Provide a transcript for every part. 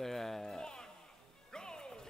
So, uh,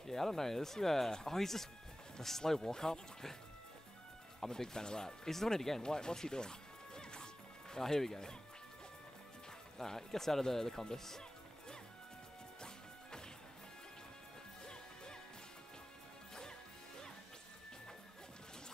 yeah, I don't know. This is, uh, oh, he's just a slow walk up. I'm a big fan of that. He's doing it again. What, what's he doing? Oh, here we go. Alright, he gets out of the, the combos.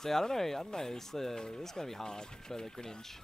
So yeah, I don't know. I don't know. This, uh, this is going to be hard for the Greninja.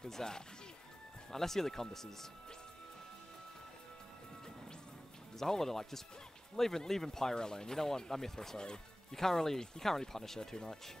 Because that, unless you're the combuses, there's a whole lot of like just leaving leaving Pyra alone. You don't want uh, Mythra, sorry. You can't really you can't really punish her too much.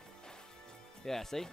Yeah, see,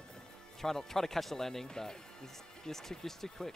try to try to catch the landing, but it's just too just too quick.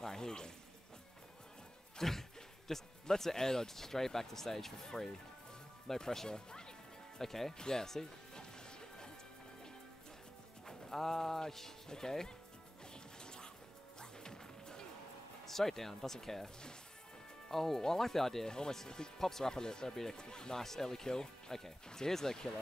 All right, here we go. just lets it air dodge straight back to stage for free. No pressure. Okay, yeah, see? Ah, uh, okay. Straight down, doesn't care. Oh, well, I like the idea. Almost, if he pops her up a little, that'd be a nice early kill. Okay, so here's the killer.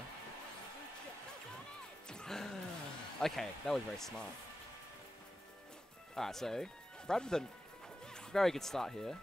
okay, that was very smart. Alright, so, Brad with a very good start here.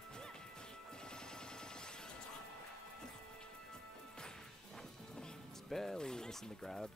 barely missing the grab.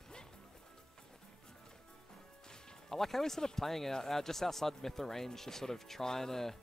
I like how he's sort of playing out, just outside the Mythra range, just sort of trying to...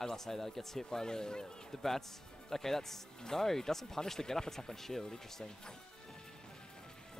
As I say that, gets hit by the, the bats. Okay, that's... No, doesn't punish the get-up attack on shield. Interesting.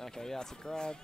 Okay, yeah, it's a grab.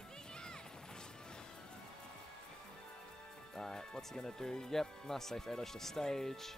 Alright, what's he going to do? Yep, nice safe air dodge to stage.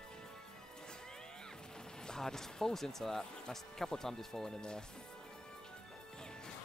Ah, just falls into that. A couple of times he's fallen in there.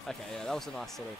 Okay, yeah, that was a nice sort of...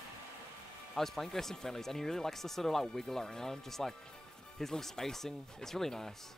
I was playing Ghost and Friendlies, and he really likes to sort of like wiggle around, just like his little spacing. It's really nice.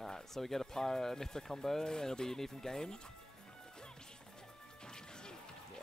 Alright, so we get a Pyra Mythra combo, and it'll be an even game. Yeah.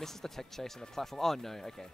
Misses the tech chase on the platform. Oh no, okay.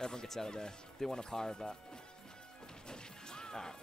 Everyone gets out of there. Didn't want a Pyra of that. Alright.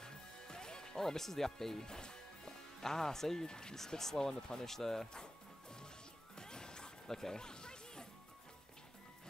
Oh, misses the up B. Ah, see, you, are a bit slow on the punish there. Okay.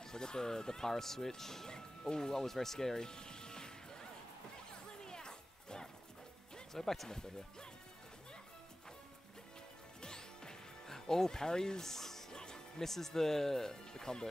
So I get the, the Pyra switch. Oh, that was very scary. So back to Mythra here. Oh, parries. Misses the, the combo.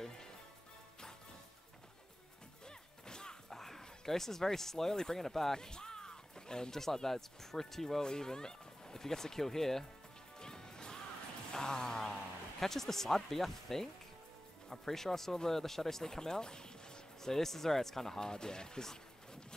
Ah, Ghost is very slowly bringing it back. And just like that, it's pretty well even. If he gets a kill here. Ah, catches the side B, I think. I'm pretty sure I saw the, the Shadow Sneak come out. So this is where it's kind of hard, yeah. Because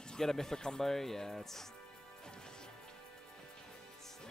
you get a Mythra combo, yeah, it's...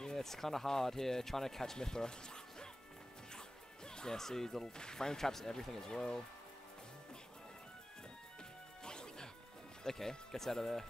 yeah, it's kind of hard here, trying to catch Mythra. Yeah, see, little frame traps everything as well. Okay, gets out of there.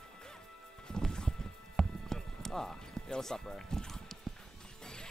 Ah, yeah, what's up, bro?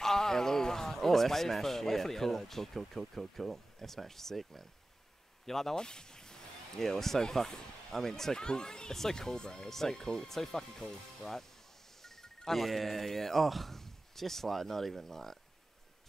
Ah, Hello. Oh, F smash. yeah, cool, cool, cool, cool, cool, cool. F smash sick, man. You like that one? Yeah, it was so fucking. I mean, so cool. It's so cool, bro. It's so, so cool. It's so fucking cool, right? I yeah, like yeah. Oh, just like not even like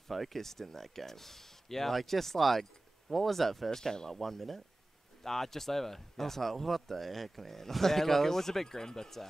focused in that game. Yeah. Like just like what was that first game? Like one minute. Ah, uh, just over. Yeah. I was like, what the heck, man? like yeah, look, was it was a bit grim, but. Uh,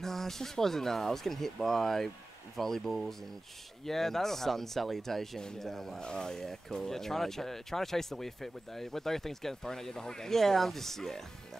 no, it just wasn't. Uh, I was getting hit by volleyballs and, yeah, and sun happen. salutations, yeah. and I'm like, oh yeah, cool. Yeah, and trying to ch trying to chase the Wii Fit with those with those things getting thrown at you the whole game. Yeah, I'm just yeah, no.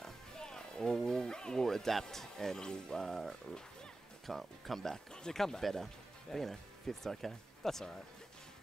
We'll, we'll, we'll adapt and we'll uh, come come back. Yeah, come back better. Yeah. But, you know, fifth's okay. That's all right.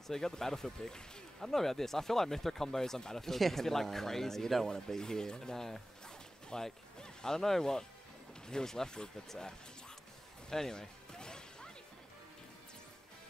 So you got the Battlefield pick. I don't know about this. I feel like Mythra combos on Battlefield yeah, just no, like no, crazy. No, you don't want to be here. No. Like, I don't know what he was left with, but uh, anyway.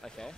Okay.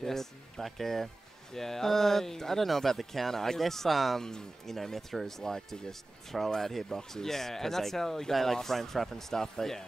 Good. Yes. Back air. Yeah, uh, I don't know about the counter. I guess um, you know, Mythras like to just throw out hitboxes. Yeah, and that's they, how you they got like last. frame trap and stuff. But yeah,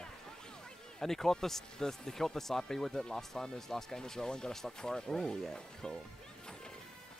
and he caught this, the he caught the side B with it last time, his last game as well, and got a stock for it. Oh yeah, cool.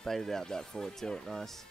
Baited out that forward tilt, nice.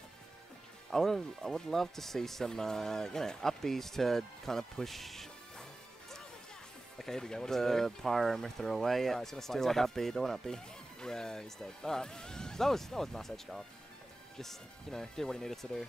I would I would love to see some uh, you know up Bs to kind of push Okay, here we go. What the Pyra Mythra away. Alright, do what up B, do what up B. Yeah, he's dead. Alright. So that was that was nice edge guard. Just, you know, did what he needed to do.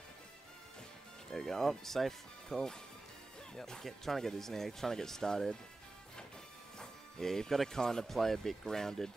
There we go. Oh, safe. Cool. Yep. Get, trying to get his neck, trying to get started. Yeah, you've got to kind of play a bit grounded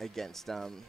against, um,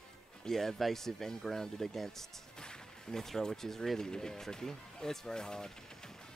yeah, evasive and grounded against Mythra, which is really, really Yeah. tricky. It's very hard.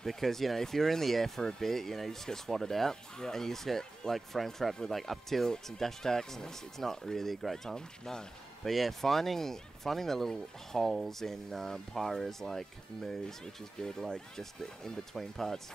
Because, you know, if you're in the air for a bit, you know, you just get swatted out Yeah. and you just get, like, frame trapped with, like, up tilts and dash attacks, Mhm. and it's, it's not really a great time. No. But yeah, finding finding the little holes in um, Pyra's like moves, which is good, like just the in between parts.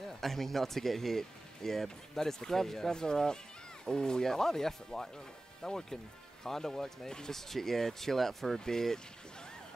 Yeah. Aiming not to get hit. Yeah, That is the grabs key. Yeah. grabs are up. Oh yeah. I like the effort. Like that one can kind of works maybe. just yeah, chill out for a bit.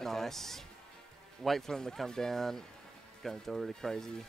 Okay. Nice. Wait for him to come down. Going really crazy.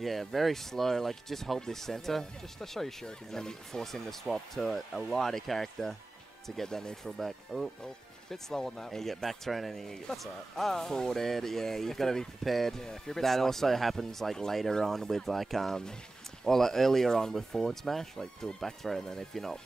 Yeah, very slow. Like just hold this center, Yeah, just to show you shurikens. and then it. force him to swap to a, a lighter character to get that neutral back. Oh, bit slow on that. and you get back thrown, and you That's alright. Uh, forward air. Yeah, you've got to be prepared. yeah, if you're a bit That slacky- also happens like later on with like um, or like earlier on with forward smash, like do a back throw, and then if you're not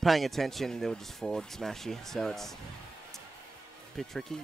paying attention, they'll just forward smash you. So Yeah. it's a bit tricky.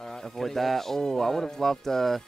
Alright, Avoid that. Oh, I would have Uh, loved a,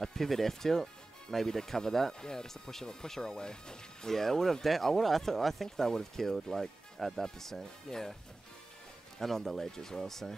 a pivot F tilt, maybe to cover that. Yeah, just to push her, push her away. Yeah, it would have. I would. I thought. I think that would have killed like at that percent, Yeah. and on the ledge as well. So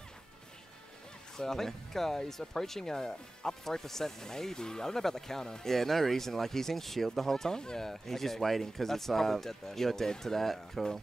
So I Yeah. think uh, he's approaching uh, up three percent maybe. I don't know about the counter. yeah, no reason. Like he's in shield the whole time. Yeah. He's just waiting because it's um, dead there. You're surely. dead to that. Yeah. Cool.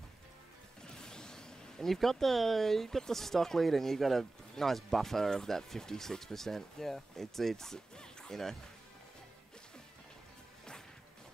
And you've got the you've got the stock lead, and you've got a nice buffer of that 56%. Yeah. It's it's you know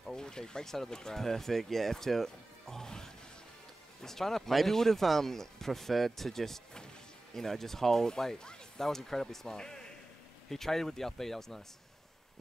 Oh, okay. Breaks out of the grab. perfect. Yeah, F tilt. He's trying to Maybe would have um preferred to just you know just hold. Wait, that was incredibly smart. He traded with the up B. That was nice.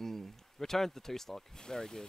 Mm, Returned the two stock. Very good.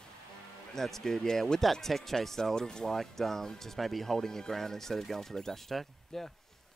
That's good. Yeah, with that tech chase though, I would have liked um just maybe holding your ground instead of going for the dash attack. Yeah.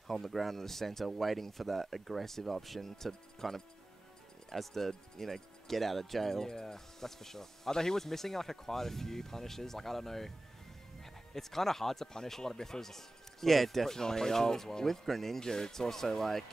Holding the ground in the center, waiting for that aggressive option to kind of as the you know get out of jail. Yeah, that's for sure. Although he was missing like a quite a few punishes. Like I don't know. It's kind of hard to punish a lot of sort Yeah, definitely. Oh, as well. With Greninja, it's also like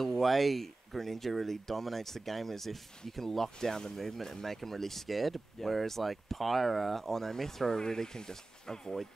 the way Greninja really dominates the game is if you can lock down the movement and make them really scared. Yeah. Whereas like Pyra on no Mythra really can just avoid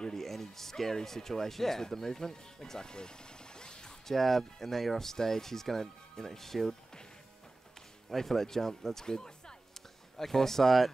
really any scary situations Yeah. with the movement. exactly. Jab, and now you're off stage. He's gonna, you know, shield. Wait for that jump. That's good. Okay. Foresight.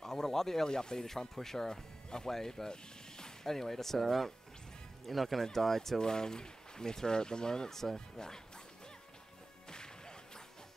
I would have liked the early up B to try and push her away, but anyway, that's uh, you're not gonna die to um, Mythra at the moment. So yeah.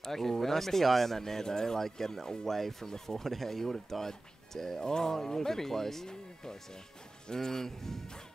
Okay, Ooh, nice. DI on that nair though, like getting away from the forward air. You would have died there. Oh, you would have been close. close, yeah. Mm,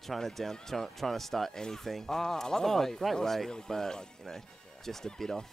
trying to down, try, trying to start anything. Ah, I love oh, the weight. great that weight, really but you know, just a bit off.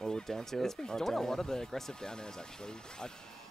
Oh, down to He's it. been oh, doing a lot of the aggressive down airs actually. I,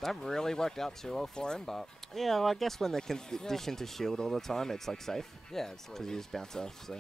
haven't really worked out too well for him, but Yeah, well, I guess when they're conditioned to shield all the time, it's like safe yeah, because absolutely. you just bounce off. So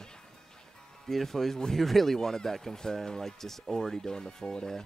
beautiful. We really wanted that confirmed, like just already doing the forward air.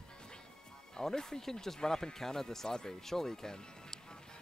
I wonder if he can just run up and counter the side B. Surely he can.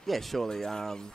Yeah, surely. Um,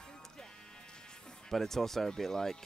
but it's also a bit like,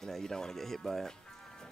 you know, you don't want to get hit by it.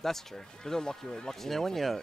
That's true. Because it'll lock you in. You know, when you're.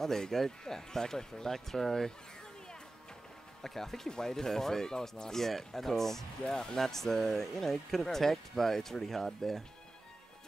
Oh, there you go. Yeah, Back, back throw. Okay, I think he waited for it. Perfect. That was nice. Yeah, and cool. That's, yeah, And that's the, you know, could have teched, but it's really hard there.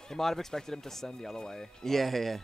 he might have expected him to send the other way. Yeah, yeah.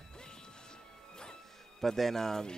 But then, um,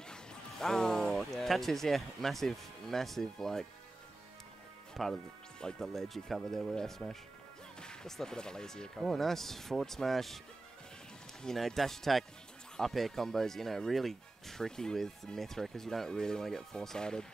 Ah, oh, yeah, catches, yeah, massive, massive, like, part of, the, like, the ledge you cover there with F smash. Just a bit of a lazy recovery. Oh, nice. Forward smash. You know, dash attack, up air combos, you know, really tricky with Mythra because you don't really want to get four-sided.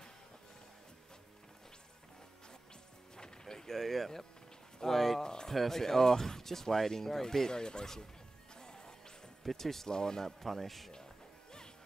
Go, yeah. Yep. Wait, Ah, perfect. okay. Oh, just waiting. very, a bit, bit too slow on that punish.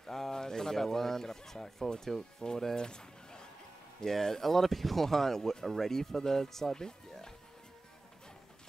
Yeah. Uh, There you go, one. get up attack. Forward tilt, forward air. Yeah, a lot of people aren't w- ready for the side B. Yeah.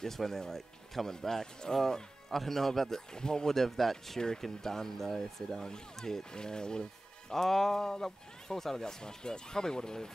Just when they're like coming back. Oh, I don't know about the. What would have that shuriken done though if it um hit? You know, it would have Ah, that falls out of the up smash, but probably would have lived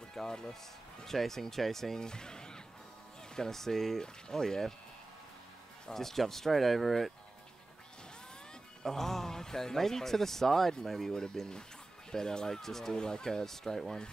regardless. Chasing, chasing. Gonna see. Oh yeah, just jump straight over it. Oh, Oh, okay. maybe to the side maybe would have been better. Like just do like a straight one.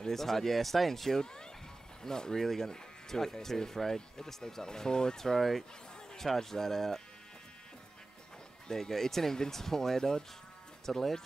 It is Does hard. it? Yeah, stay in shield. Not really gonna too Okay, too so- afraid. It just leaves that alone. Forward throw, charge that out. There you go. It's an invincible air dodge to the ledge.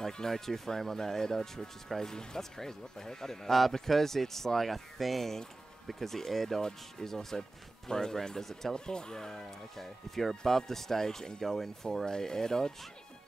Like no two frame on that air dodge, which is crazy. That's crazy. What the heck? I didn't know. Uh, because it's like I think because the air dodge is also p- Yeah. programmed as a teleport. yeah. Okay. If you're above the stage and go in for a air dodge,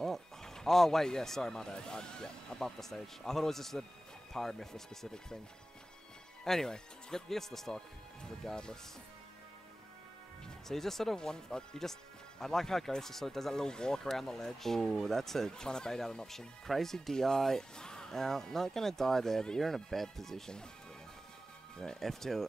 oh Oh wait, yeah. Sorry, my bad. I, yeah, above the stage. I thought it was just a Pyra Mythra specific thing. Anyway, get, gets the stock, regardless. So you just sort of want. Uh, you just. I like how Ghost just sort of does that little walk around the ledge, ooh, that's a trying to bait out an option. crazy DI. Now, not gonna die there, but you're in a bad position. You know, F2,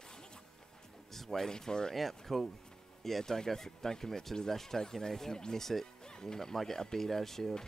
just waiting for it. Yeah, cool. Yeah, don't go for, don't commit to the dash attack. You know, if Yep. you miss it, you might get a beat out of shield.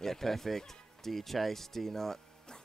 Yeah, Okay. perfect. Do you chase? Do you not?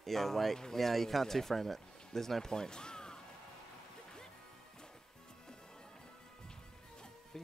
Yeah, Ah, wait. Now you can't yeah. two frame it. There's no point.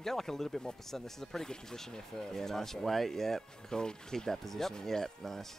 Get like a little bit more percent, this is a pretty good position here for Yeah, nice. Taicho. Wait, yep, cool. Keep that position. Yep, nice.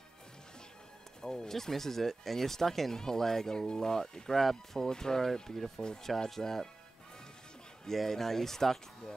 Oh, Just misses it, and you're stuck in lag a lot. You grab, forward throw, beautiful, charge that. Yeah, no, you're stuck, yeah.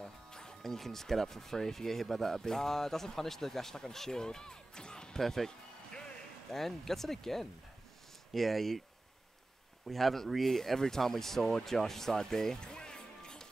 and you can just get up for free if you get hit by that up B. Uh, doesn't punish the dash attack on shield, Perfect. and gets it again. Yeah, you. We haven't really. Every time we saw Josh side B,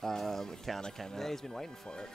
um, counter came out. Yeah, he's been waiting for it.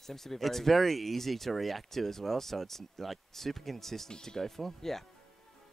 Seems to be very. It's very easy to react to as well, so it's like super consistent to go for. Yeah,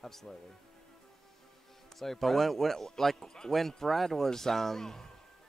absolutely. So, But when, when like when Brad was um,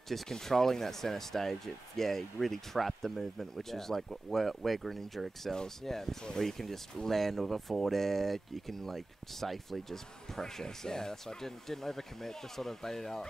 just controlling that center stage, it, yeah, he really trapped the movement, which is like where where Greninja excels. yeah, Where you can just land with a forward air, you can like safely just pressure. So Yeah, that's right. Didn't didn't overcommit. Just sort of baited out,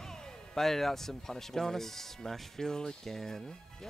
baited out some punishable going to moves. smash fuel again. Yeah,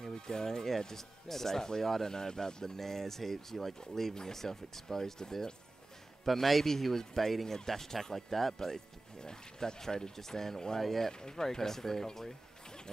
Here we go. Yeah, just Yeah, safely. I don't know about the nairs heaps. You're like leaving yourself exposed a bit. But maybe he was baiting a dash attack like that, but it, you know that traded just then away. Oh, Yeah, very aggressive perfect. recovery.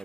Oh,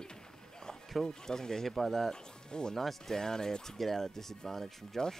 cool. Doesn't get hit by that. Oh, nice down air to get out of disadvantage from Josh.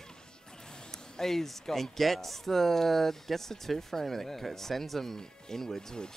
He's got and gets the gets the two frame and it Yeah. co- sends him inwards, which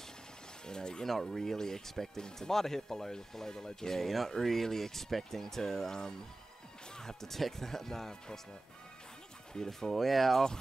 you know you're not really expecting to. might have hit below the below the ledge. Yeah, well. you're not really expecting to um, have to take that. Nah, of course not. Beautiful. Yeah, oh,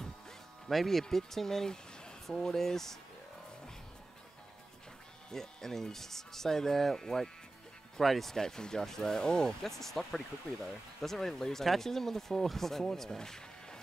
maybe a bit too many forward airs. Yeah, and then you stay there. Wait. Great escape from Josh though. Oh, Gets the stock pretty quickly though. Doesn't really lose. catches him with the forward, Same, forward yeah. smash.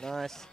Nice.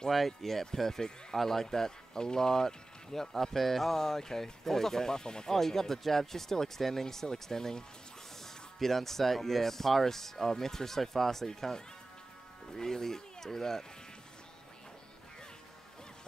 Wait, yeah, perfect. I like that a lot. Yep. Up air. Oh, okay. There Falls off the go. platform. Oh, you got the jab. She's still extending, still extending. Bit unsafe. Oh, yeah, miss. Pyrus. Oh, Mythra's so fast that you can't really do that.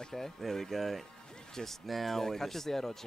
Okay. There we go. Just now. yeah, catches the air dodge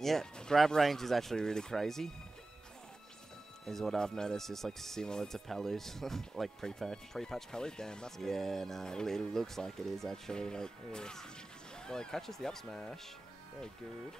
yeah, grab range is actually really crazy. Is what I've noticed. It's like similar to Palu's, like pre-patch. Pre-patch pellet. Damn, that's good. Yeah, no, it it looks like it is actually. Like, Yes. Well, it catches the up smash. Very good.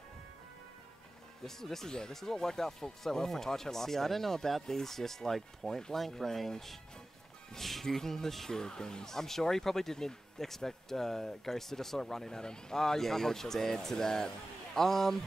This is this is yeah. This is all worked out for, so well for Oh, Taicho last See, I don't know about these just like point blank Yeah. range, shooting the shurikens. I'm sure he probably didn't expect uh, Ghost to just sort of run in at him. Ah, you Yeah, can't you're hold dead to yeah. that. Um,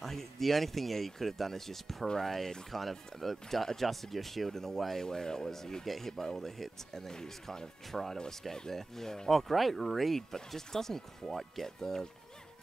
I, the only thing yeah you could have done is just pray and kind of uh, adjusted your shield in a way where it was you get hit by all the hits and then you just kind of try to escape there. Yeah. Oh, great read, but just doesn't quite get the.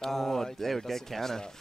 oh, okay, there we go, counter. that,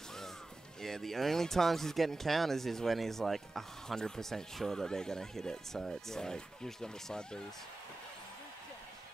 Yeah, the only times he's getting counters is when he's like hundred percent sure that they're gonna hit it. So it's Yeah. yeah. like Usually on the side Bs.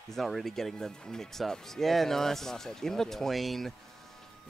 he's not really getting the mix-ups. Yeah, Okay, nice. nice in guard, yeah.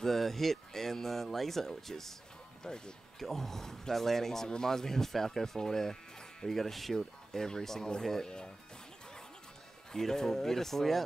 The hit and the laser, which is Very good. Oh, that landing reminds me of Falco forward air, where you got to shield every The single hit. lot, yeah. Beautiful, Yeah, beautiful, yeah.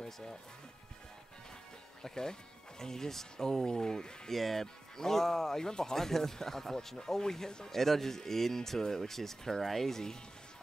Okay. And you just, oh, yeah. Ah, you went behind him. Unfortunate. Oh, he hit. Ed dodges into it, which is crazy.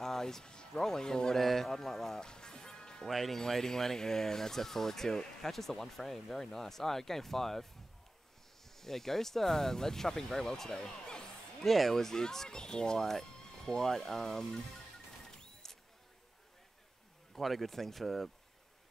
Ah, he's rolling in Forward now. air. I don't like that. Waiting, waiting, waiting. Yeah, and that's a forward tilt. Catches the one frame. Very nice. All right, game five. Yeah, Ghost to ledge trapping very well today. Yeah, it was. It's quite, quite, um, quite a good thing for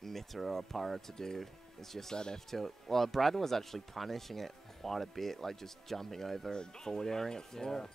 Mythra or Pyra to do. It's just that F tilt. Well, Brad was actually punishing it quite a bit, like just jumping over and forward airing it for. Yeah.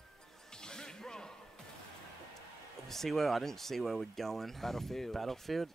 See where I didn't see where we're going. Battlefield. Battlefield.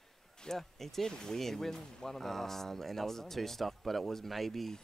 Yeah. He did win. He win one on the last. Um, and that last was a two yeah. stock, but it was maybe,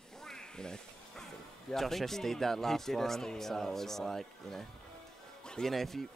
you know, Yeah, Josh SD'd he- that last did one, SD, yeah, so it was right. like, you know, but you know, if you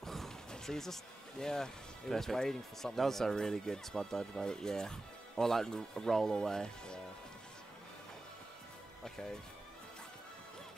So he's just yeah. He was waiting for something. that was there. a really good spot dodge, but yeah, or like r- roll away, Yeah. Okay.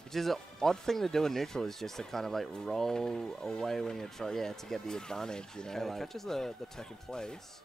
which is an odd thing to do in neutral, is just to kind of like roll away when you're trying, yeah, to get the advantage, you know, Okay. like catches the the tech in place.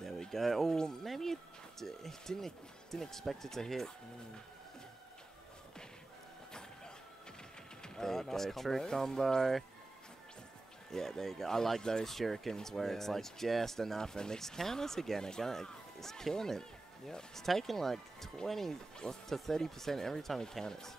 there we go. Oh, maybe it it didn't didn't expect it to hit. Mm. There Alright, you nice go, combo. true combo. Yeah, there you go. I like those shurikens where it's like just enough, and it's counters again. Again, it's killing it. Yep. It's taking like 20 to 30 percent every time he counters.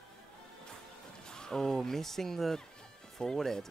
Oh, missing the forward edge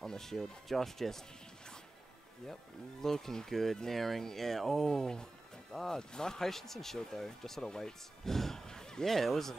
on the shield. Josh just Yep. looking good, naring. Yeah. Oh, Ah, nice patience in shield though. Just sort of waits. yeah. It was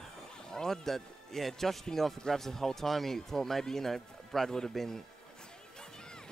odd that yeah. Josh been going for grabs the whole time. He thought maybe you know Brad would have been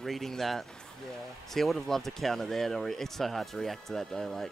reading that. Yeah. See, I would have loved to counter there. Or it's so hard to react to that though. Like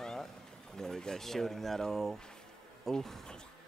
All right. there we go, shielding that all. Oh,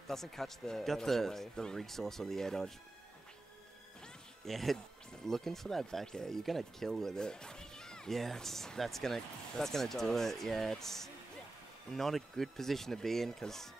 Doesn't catch the. got the away. the resource or the air dodge. Yeah, looking for that back air. You're gonna kill with it. Yeah, it's, that's gonna that's, That's gonna do it. Yeah, it's not a good position to be in because, Yeah.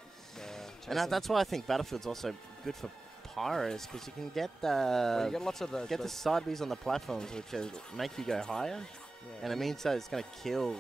And that, that's why I think Battlefield's also good for Pyras because you can get the Well, you get lots of the. get the side Bs on the platforms, which are, make you go higher, yeah. and it means that it's gonna kill.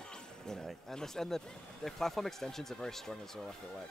You know, And this and the their platform extensions are very strong as well. I feel like.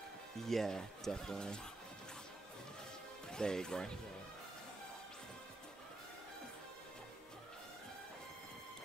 yeah, definitely. There you go. Yeah.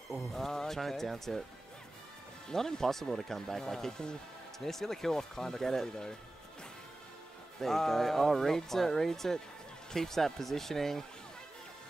Oh, Ah, trying it okay. down to not impossible to come back. Like he can. He needs to get the kill off kind of Get it. though. There you Uh, go. Oh, reads quite. it, reads it, keeps that positioning.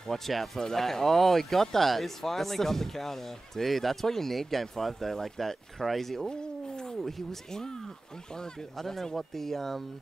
Watch out for that. Okay. Oh, he got that. He's finally the- got the counter. Dude, that's what you need game five though. Like that crazy. Oh, he was in in vulnerability. I don't know what the um.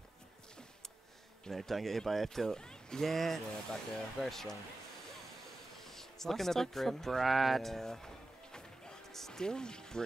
You know, don't get hit by F tilt. Yeah. Yeah, back there, very strong. It's Nice looking a bit grim. Brad. Yeah. Still,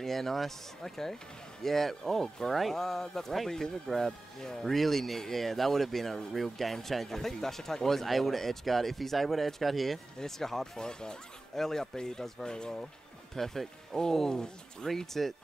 yeah, nice. Okay. Yeah. Oh, great. Uh, that's great probably pivot grab. yeah. Really neat. Yeah, that would have been a real game changer I think he dash attack was able better. to edge guard. If he's able to edge guard here, He needs to go hard for it, but early up B does very well. perfect. Oh, reads it.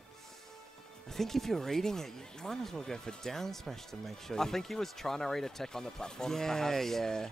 I think if you're reading it, you might as well go for down smash to make sure. I think he was trying to read a tech on the platform. Yeah, perhaps, yeah.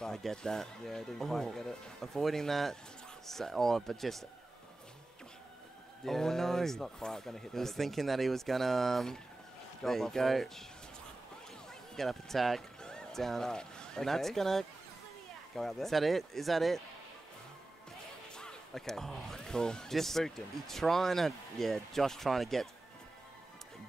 But I get that. yeah, didn't Oh. quite get it. Avoiding that. So, oh, but just Yeah, Oh, no. He's not quite gonna hit. he was again. thinking that he was gonna um, Go there you go. get up attack down, Alright, and that's gonna. go out there. Is that it? Is that it? okay. Oh, cool. Just Just spooked him. he trying to, yeah, Josh trying to get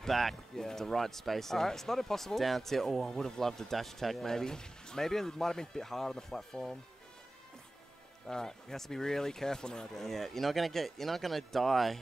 back Yeah. with the right spacing. All right, it's not impossible. Down to, oh, I would have loved a dash attack Yeah. maybe. Maybe it might have been a bit hard on the platform. All right, he has to be really careful now, Joe. Yeah, you're not gonna get, you're not gonna die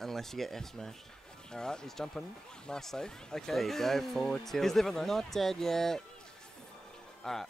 unless you get F smashed. All right, he's jumping. Nice save. Okay. There you go, forward tilt. He's living though. Not dead yet. All right.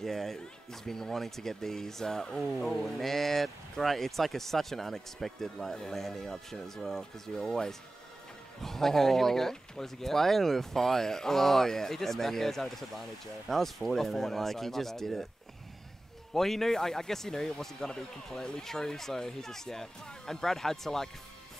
Yeah, he's been wanting to get these. Uh, oh, Oh. net, great! It's like a, such an unexpected like Yeah. landing option as well because you're always. Okay, here we Oh, go. What does he get? Playing with fire. Oh, Ah, yeah, He just and then back yeah, airs out of disadvantage, Joe. that was forward Oh, air, man. forward air, Like sorry, he just bad, did yeah. it. Well, he knew. I, I guess he knew it wasn't going to be completely true, so he just yeah. And Brad had to like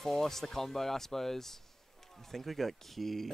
force the combo, I suppose. I think we got Q.